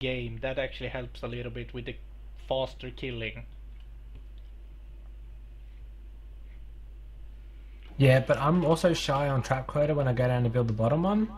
game. That actually helps a little bit with the faster killing. Yeah, but I'm also shy on trap quota when I go down to build the bottom one.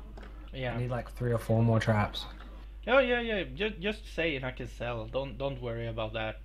Yeah. I need like three or four more traps. Oh yeah, yeah. Just just say and I can sell. Don't don't worry about that.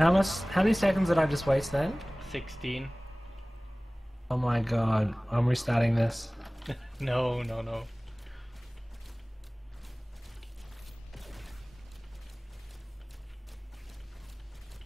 How much? How many seconds did I just waste then? 16. Oh my god, I'm restarting this. no, no, no.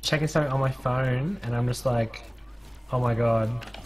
Checking something on my phone, and I'm just like, oh my god.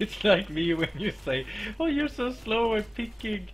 It's like me when you say, "Oh, you're so slow at picking,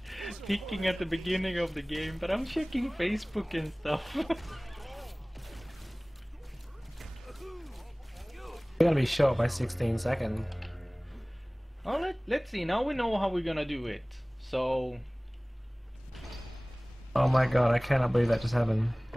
picking at the beginning of the game," but I'm checking Facebook and stuff. We're gonna be short by 16 seconds. oh, let let's see. Now we know how we're gonna do it. So, Oh my god, I cannot believe that just happened.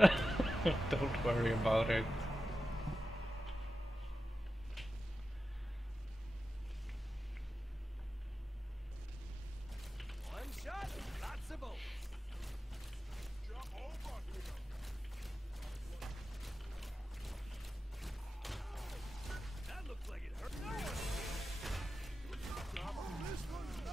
don't worry about it.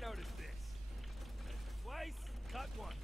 Never notice this. Twice, cut once.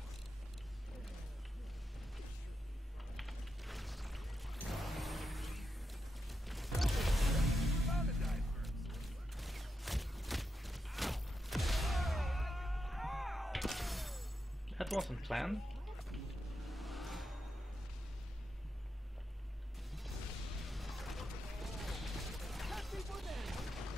That wasn't planned.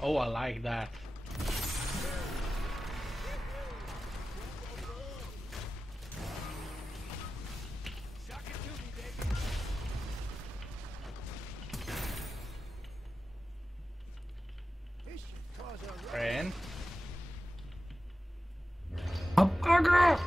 Oh, I like that.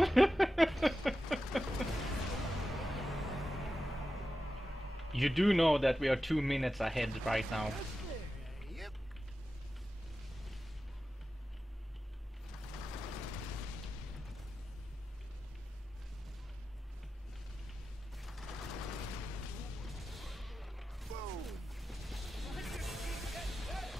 you do know that we are two minutes ahead right now.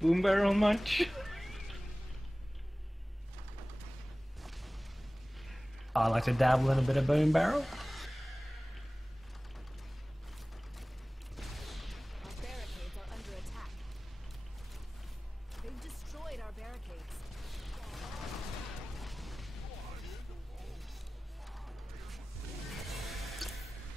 Boom barrel much? I like to dabble in a bit of boom barrel.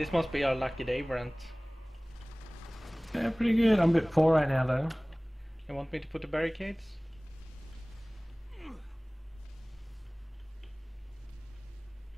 This must be our lucky day, Brent. Yeah, pretty good. I'm a bit poor right now though. You want me to put the barricades?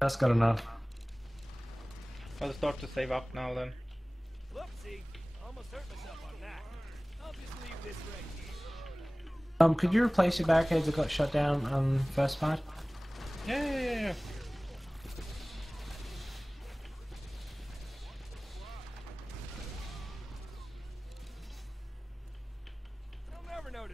That's got enough. I'll start to save up now then. Whoopsie. Almost hurt myself on that. I'll just leave this right here. Um, could you replace your barricades that got shut down on first part? Yeah, yeah, yeah,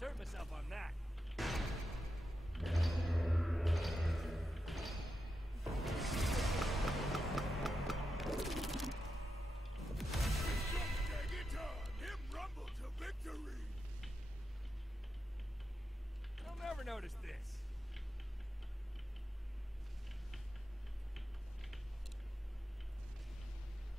Hurt myself on that.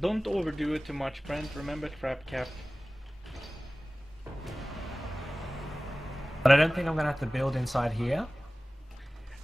Don't overdo it too much, Brent. Remember trap cap. But I don't think I'm gonna have to build inside here.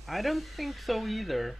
I don't think so either.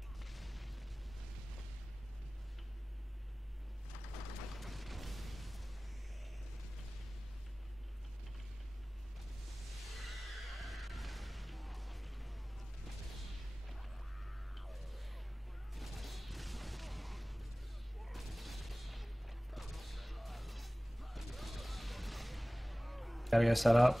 Gotta go set up.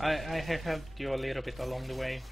I, I have helped you a little bit along the way.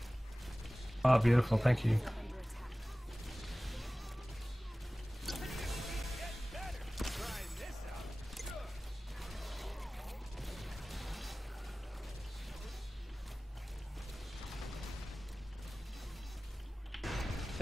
Oh, beautiful. Thank you.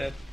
Under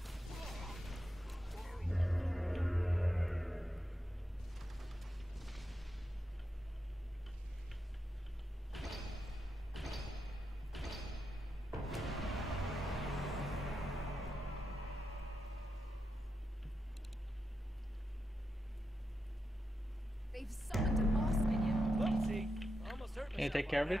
can you take care of it?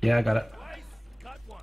Yeah, I got it. Twice, cut once.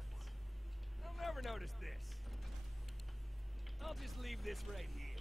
They'll never notice this. I'll just leave this right here.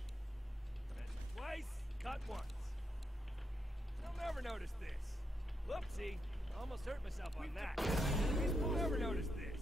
Twice, cut once. They'll never notice this. Whoopsie. Almost hurt myself on that. They'll never notice this.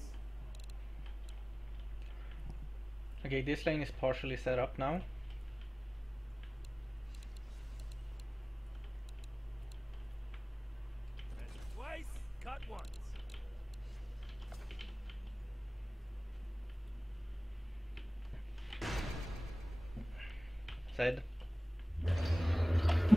Okay, this lane is partially set up now.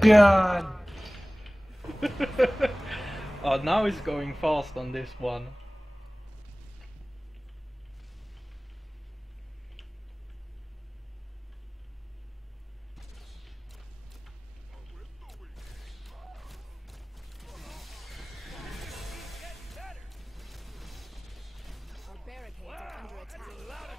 God. oh, now he's going fast on this one.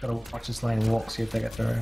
Gotta watch this lane walk, see if they get through.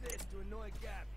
This to annoy Gabby?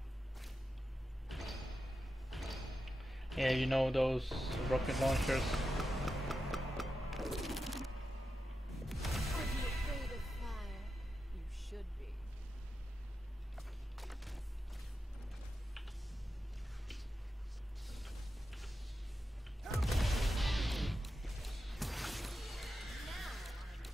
Yeah, you know those rocket launchers.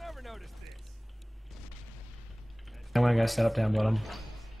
Never notice this. I'm gonna go set up down bottom.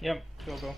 Yep. Go go.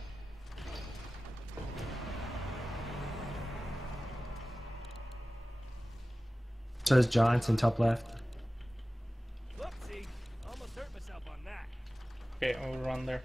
So there's giants in top left. Whoopsie. Almost hurt myself on that. Okay, I'll run there.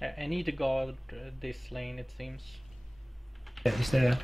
I, need to guard uh, this lane. It seems. Yeah, he's there.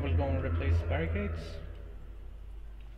I will go and replace barricades.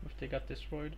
If they got destroyed.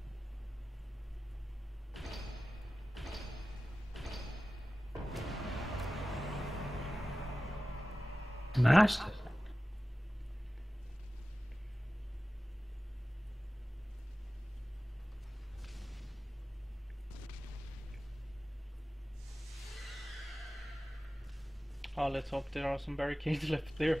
Oh, let's hope there are some barricades left there.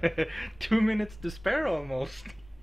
Two minutes to spare almost.